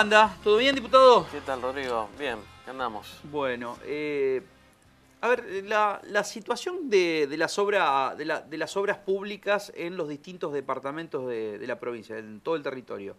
anda? ¿Todo bien, diputado? ¿Qué tal, Rodrigo? Bien, ¿qué andamos? Bueno, eh, a ver, la, situación de, las obra, de, las obras públicas en los distintos departamentos de, de, la provincia, en todo el territorio,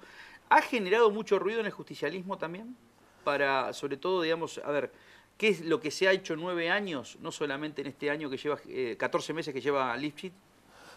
¿ha generado mucho ruido en el justicialismo también? Para, sobre todo, digamos, a ver, ¿qué es lo que se ha hecho nueve años, no solamente en este año que lleva, 14 eh, meses que lleva Lipschitz,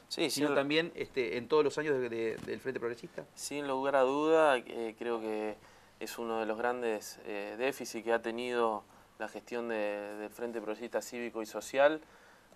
sí, sino también este, en todos los años del Frente Progresista? Sin lugar a duda, eh, creo que es uno de los grandes eh, déficits que ha tenido la gestión del Frente Progresista Cívico y Social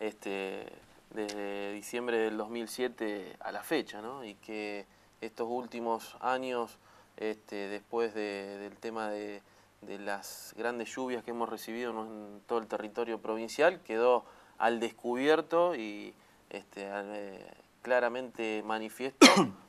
este, desde diciembre del 2007 a la fecha, ¿no? y que estos últimos años, este, después del tema de, las grandes lluvias que hemos recibido en todo el territorio provincial, quedó al descubierto y este, eh, claramente manifiesto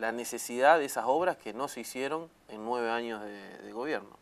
la necesidad de esas obras que no se hicieron en nueve años de, gobierno.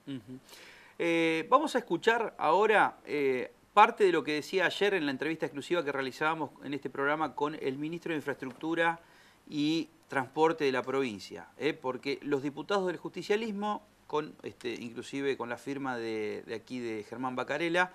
Eh, vamos a escuchar ahora eh, parte de lo que decía ayer en la entrevista exclusiva que realizábamos en este programa con el ministro de Infraestructura y Transporte de la provincia, eh, porque los diputados del justicialismo, con, este, inclusive con la firma de, aquí de Germán Bacarela,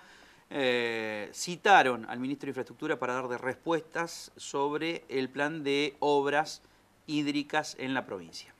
citaron al ministro de Infraestructura para dar respuestas sobre el plan de obras hídricas en la provincia.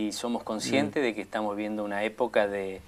Y somos conscientes de que estamos viendo una época de,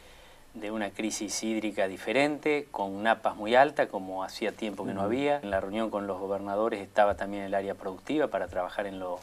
una crisis hídrica diferente, con napas muy altas, como hacía tiempo que no había. En la reunión con los gobernadores estaba también el área productiva para trabajar en, lo,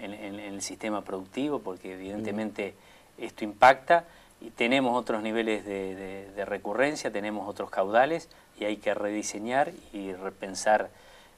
en, el sistema productivo, porque evidentemente esto impacta. Y tenemos otros niveles de, recurrencia, tenemos otros caudales, y hay que rediseñar y repensar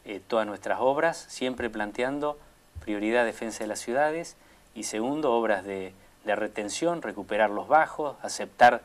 eh, todas nuestras obras, siempre planteando prioridad defensa de las ciudades, y segundo, obras de, retención, recuperar los bajos, aceptar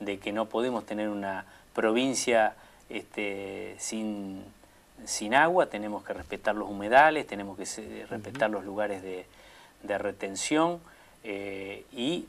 de que no podemos tener una provincia este, sin, sin agua, tenemos que respetar los humedales, tenemos que respetar los lugares de, retención eh, y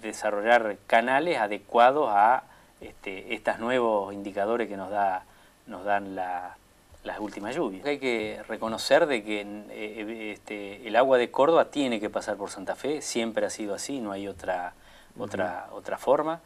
desarrollar canales adecuados a este, estos nuevos indicadores que nos, da, nos dan la, las últimas lluvias. Hay que reconocer de que eh, este, el agua de Córdoba tiene que pasar por Santa Fe, siempre ha sido así, no hay otra, otra, otra forma.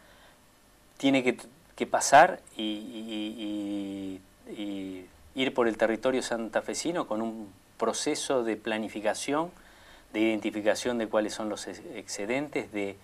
Tiene que, pasar y, ir por el territorio santafesino con un proceso de planificación, de identificación de cuáles son los excedentes, de,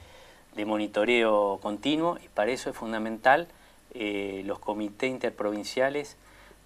monitoreo continuo, y para eso es fundamental eh, los comités interprovinciales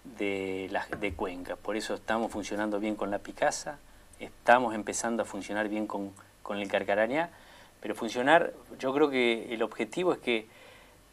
de, la, de Cuenca. Por eso estamos funcionando bien con la Picasa, estamos empezando a funcionar bien con, el Carcarañá, pero funcionar, yo creo que el objetivo es que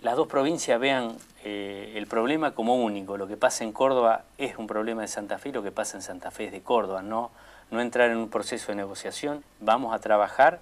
las dos provincias vean eh, el problema como único. Lo que pasa en Córdoba es un problema de Santa Fe, lo que pasa en Santa Fe es de Córdoba, no, no entrar en un proceso de negociación. Vamos a trabajar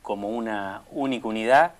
como una única unidad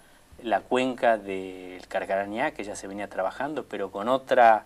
la cuenca del Carcarañá, que ya se venía trabajando, pero con otra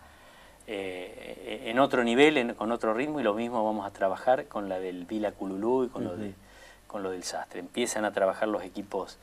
eh, en otro nivel, con otro ritmo, y lo mismo vamos a trabajar con la del Vila Cululú y con, lo, de, con lo del Sastre. Empiezan a trabajar los equipos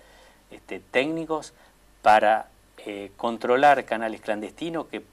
este, técnicos para eh, controlar canales clandestinos que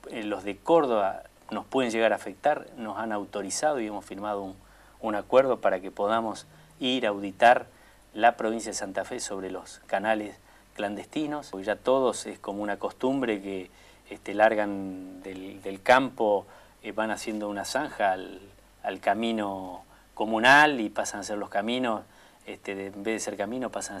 eh, los de Córdoba nos pueden llegar a afectar, nos han autorizado y hemos firmado un, un acuerdo para que podamos ir a auditar la provincia de Santa Fe sobre los canales clandestinos, ya todos es como una costumbre que este, largan del, campo, eh, van haciendo una zanja al, camino comunal y pasan a ser los caminos, este, en vez de ser caminos pasan a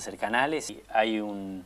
ser canales. Hay un,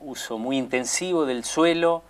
uso muy intensivo del suelo,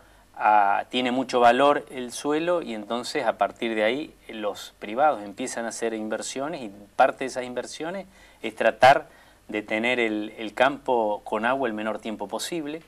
tiene mucho valor el suelo y entonces a partir de ahí los privados empiezan a hacer inversiones y parte de esas inversiones es tratar de tener el campo con agua el menor tiempo posible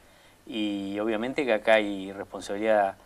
y obviamente que acá hay responsabilidad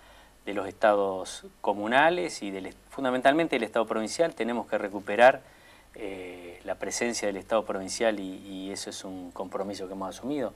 de los estados comunales y del, fundamentalmente del Estado provincial. Tenemos que recuperar eh, la presencia del Estado provincial y, y eso es un compromiso que hemos asumido.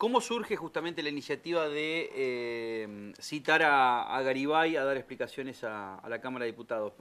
¿Cómo surge justamente la iniciativa de eh, citar a, Garibay a dar explicaciones a, la Cámara de Diputados?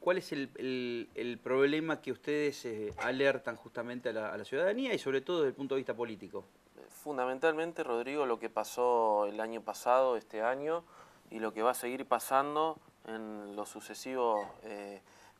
¿Cuál es el, problema que ustedes eh, alertan justamente a la, ciudadanía y sobre todo desde el punto de vista político? Fundamentalmente, Rodrigo, lo que pasó el año pasado, este año, y lo que va a seguir pasando en los sucesivos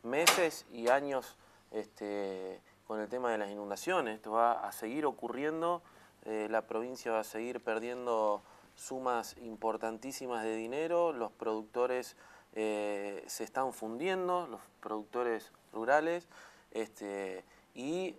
meses y años este, con el tema de las inundaciones. Esto va a seguir ocurriendo, la provincia va a seguir perdiendo sumas importantísimas de dinero, los productores se están fundiendo, los productores rurales, este, y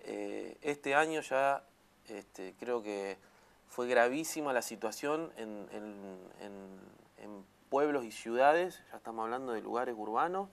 este año ya este, creo que fue gravísima la situación en, pueblos y ciudades, ya estamos hablando de lugares urbanos,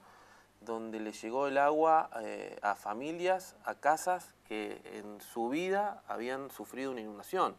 donde le llegó el agua eh, a familias, a casas que en su vida habían sufrido una inundación.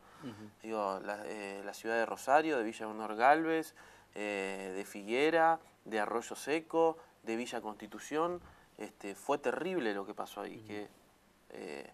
Digo, eh, la, ciudad de Rosario, de Villa Honor Galvez, eh, de Figuera, de Arroyo Seco, de Villa Constitución, este, fue terrible lo que pasó ahí. que,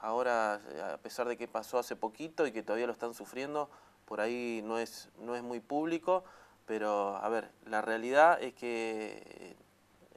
ahora, a pesar de que pasó hace poquito y que todavía lo están sufriendo, por ahí no es, no es muy público, pero a ver, la realidad es que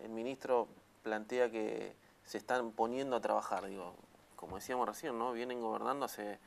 el ministro plantea que se están poniendo a trabajar, digo, como decíamos recién, ¿no? Vienen gobernando hace,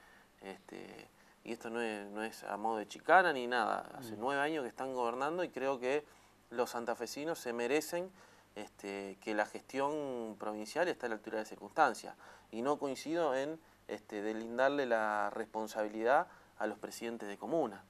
este, y esto no es, no es a modo de chicana ni nada, hace mm. nueve años que están gobernando y creo que los santafesinos se merecen este, que la gestión provincial está a la altura de circunstancias y no coincido en este, delindarle la responsabilidad a los presidentes de comuna,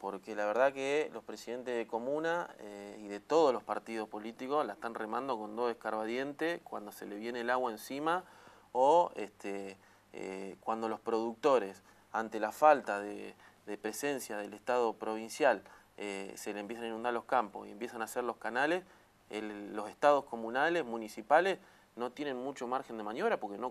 porque la verdad que los presidentes de comuna eh, y de todos los partidos políticos la están remando con dos escarbadientes cuando se le viene el agua encima o este, eh, cuando los productores, ante la falta de, presencia del Estado provincial, eh, se le empiezan a inundar los campos y empiezan a hacer los canales, los estados comunales, municipales, no tienen mucho margen de maniobra porque no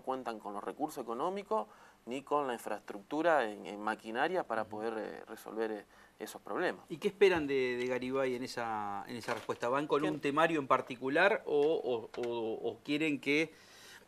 cuentan con los recursos económicos ni con la infraestructura en, maquinaria para poder eh, resolver eh, esos problemas. ¿Y qué esperan de, Garibay en esa, en esa respuesta? ¿Van con un temario en particular o, quieren que...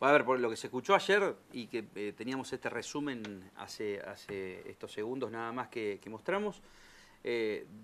A ver, por lo que se escuchó ayer y que eh, teníamos este resumen hace, hace estos segundos nada más que, mostramos,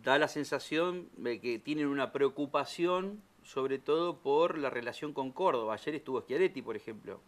da la sensación de que tienen una preocupación sobre todo por la relación con Córdoba. Ayer estuvo Schiaretti, por ejemplo,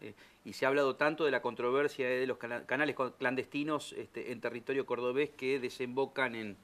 eh, y se ha hablado tanto de la controversia de los canales clandestinos este, en territorio cordobés que desembocan en,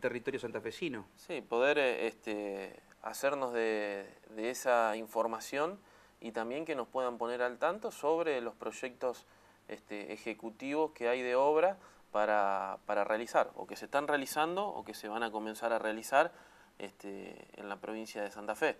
territorio santafesino. Sí, poder eh, este, hacernos de, esa información y también que nos puedan poner al tanto sobre los proyectos este, ejecutivos que hay de obra para, para realizar, o que se están realizando o que se van a comenzar a realizar este, en la provincia de Santa Fe.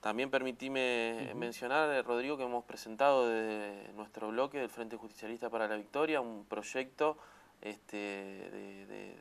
También permitíme mencionar, eh, Rodrigo, que hemos presentado desde nuestro bloque del Frente Justicialista para la Victoria un proyecto este, de,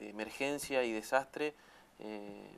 emergencia y desastre eh,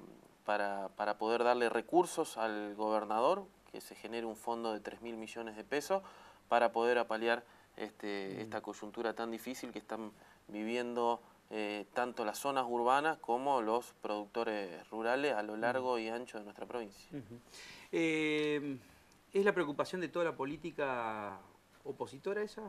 para, poder darle recursos al gobernador, que se genere un fondo de 3 mil millones de pesos para poder apalear este, esta coyuntura tan difícil que están viviendo eh, tanto las zonas urbanas como los productores rurales a lo largo y ancho de nuestra provincia. Eh, ¿Es la preocupación de toda la política opositora esa,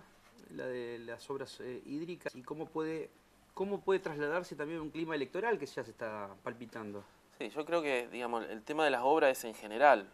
la de las obras eh, hídricas? ¿Y cómo puede, cómo puede trasladarse también un clima electoral que ya se está palpitando? Sí, yo creo que digamos, el tema de las obras es en general.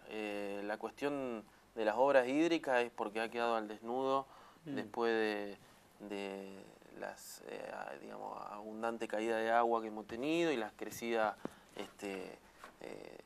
la cuestión de las obras hídricas es porque ha quedado al desnudo mm. después de las eh, digamos, abundante caída de agua que hemos tenido y las crecidas este, eh,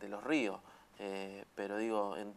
de los ríos. Eh, pero digo, en,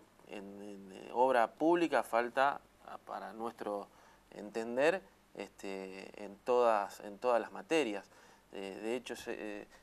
obra pública falta, para nuestro entender, este, en, todas, en todas las materias. de hecho,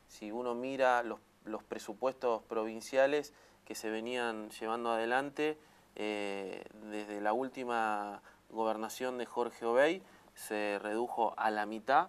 si uno mira los, los, presupuestos provinciales que se venían llevando adelante desde la última gobernación de Jorge Obey, se redujo a la mitad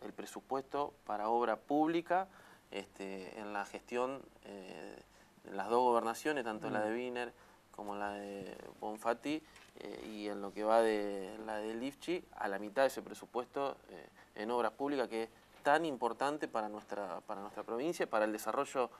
el presupuesto para obra pública este, en la gestión eh, de las dos gobernaciones, tanto la de mm. Wiener como la de Bonfatti, eh, y en lo que va de la de Lifchi, a la mitad de ese presupuesto eh, en obras públicas que es tan importante para nuestra, para nuestra provincia, para el desarrollo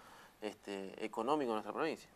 este, económico de nuestra provincia.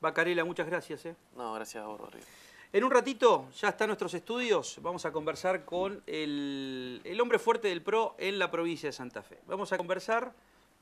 Bacarela, muchas gracias. No, gracias a vos, Rodrigo. En un ratito ya están nuestros estudios, vamos a conversar con el, hombre fuerte del PRO en la provincia de Santa Fe. Vamos a conversar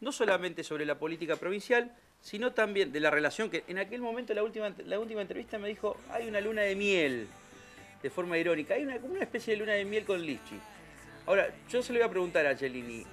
no solamente sobre la política provincial, sino también de la relación que en aquel momento, la última, la última entrevista me dijo, hay una luna de miel, de forma irónica, hay una, como una especie de luna de miel con Lichi. Ahora, yo se le voy a preguntar a Angelini,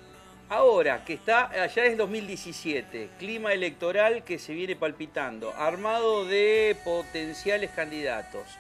Ahora, que está, allá es 2017, clima electoral que se viene palpitando, armado de potenciales candidatos.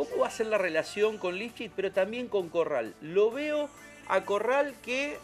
¿Cómo va a ser la relación con Lifchit, pero también con Corral? Lo veo a Corral que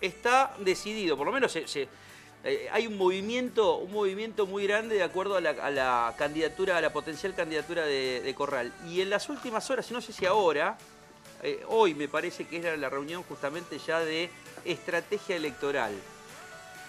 está decidido, por lo menos eh, hay un movimiento, un movimiento muy grande de acuerdo a la, candidatura, a la potencial candidatura de, Corral. Y en las últimas horas, no sé si ahora, eh, hoy me parece que era la reunión justamente ya de estrategia electoral.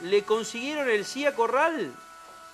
¿Le consiguieron el sí a Corral?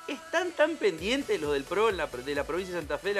¿Están tan pendientes los del PRO de la provincia de Santa Fe